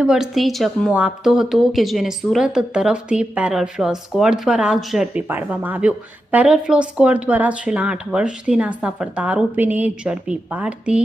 વર્ષથી ચકમો આપતો હતો કે જેને સુરત તરફથી પેરલ ફ્લો સ્ક્વોડ દ્વારા ઝડપી પાડવામાં આવ્યો. પેરલ ફ્લો સ્ક્વોડ દ્વારા છેલ્લા આઠ વર્ષથી નાસ્તા ફરતા આરોપીને ઝડપી પાડતી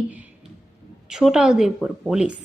છોટાઉદેપુર પોલીસ.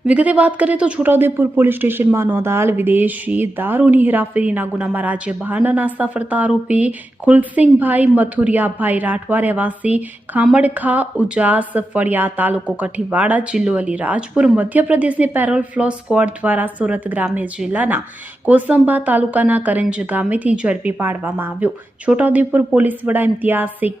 વિગતે વાત કરીએ તો છોટાઉદેપુર પોલીસ સ્ટેશનમાં નોંધાયેલ વિદેશી દારૂની હેરાફેરીના ગુનામાં રાજ્ય બહારના નાસ્તા ફરતા આરોપી ખુલસિંગભાઈ મથુરિયાભાઈ રાઠવા રહેવાસી ખામડખા ઉજાસ ફળિયા તાલુકો કઠીવાડા જિલ્લો અલીરાજપુર મધ્યપ્રદેશની પેરોલ ફ્લો સ્કવોડ દ્વારા સુરત ગ્રામ્ય જિલ્લાના કોસંબા તાલુકાના કરંજ ગામેથી ઝડપી પાડવામાં આવ્યો. છોટાઉદેપુર પોલીસ વડા ઇમ્તિયાઝ શેખ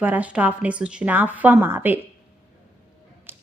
દ્વારા સ્ટાફને સૂચના આપવામાં આવેલ.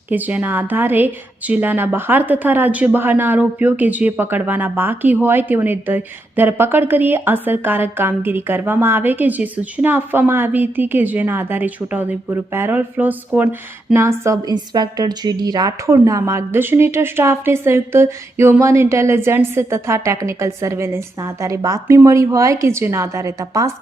કે જેના આધારે જિલ્લાના બહાર તથા રાજ્ય બહારના આરોપીઓ કે જે પકડવાના બાકી હોય તેઓને ધરપકડ કરી અસરકારક કામગીરી કરવામાં આવે કે જે સૂચના આપવામાં આવી હતી કે જેના આધારે છોટાઉદેપુર પેરોલ ફ્લો સ્કોડના સબ ઇન્સ્પેક્ટર જે ડી રાઠોડના માર્ગદર્શન હેઠળ સ્ટાફને સંયુક્ત હ્યુમન ઇન્ટેલિજન્સ તથા ટેકનિકલ સર્વેલન્સના આધારે બાતમી મળી હોય કે જેના આધારે તપાસ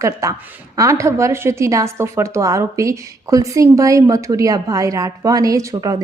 કરતા આઠ વર્ષથી નાસ્તો ફરતો આરોપી ખુલસિંગભાઈ મથુરિયાભાઈ રાઠવાને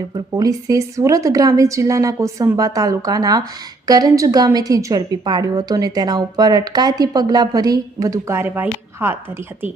છોટાઉદેપુર પોલીસે સુરત ગ્રામ્ય જિલ્લાના કોસંબા તાલુકાના કરંજ ગામેથી ઝડપી પાડ્યો હતો અને તેના ઉપર અટકાયતી પગલાં ભરી વધુ કાર્યવાહી હાથ ધરી હતી.